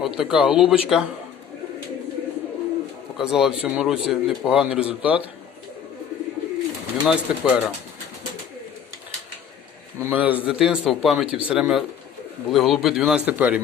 От така голубочка. Показала в цьому році непоганий результат. 12 пера. У мене з дитинства в пам'яті все время були голуби 12 пері.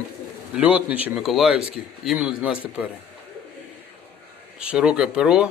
Льотничі, Миколаївські, іменно 12 пері. Широке перо.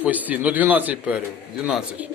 Хвості. Ну 12 перів. 12.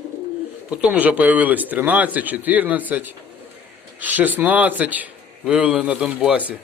Потім вже появилось 13, 14, 16 вивели на Донбасі.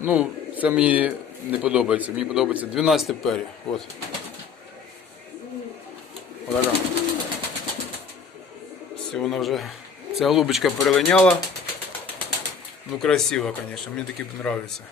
Ну, це мені не подобається. Мені подобається 12 перів. От. Отака. Все, вона вже. Ця голубочка перелиняла. Ну, красиво, конечно. Мені такі подобаються.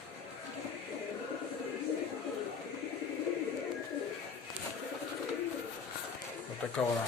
Ось така вона.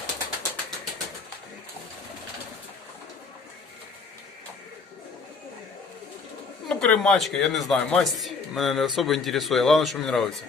Ну, кремачка, я не знаю, масть мене не особо інтересує. Головне, що мені подобається.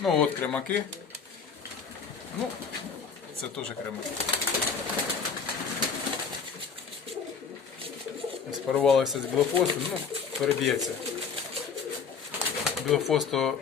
Ну, от кремаки. Ну, це теж кремаки. Спарувалися з білофостом, ну, переб'ється. Білофосту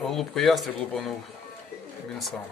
голубку ястреб лупанув він сам.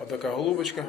Отака голубочка.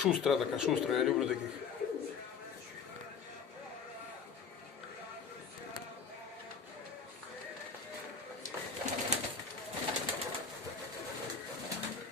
Шустра така, шустра, я люблю таких.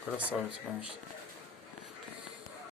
Красавець, конечно.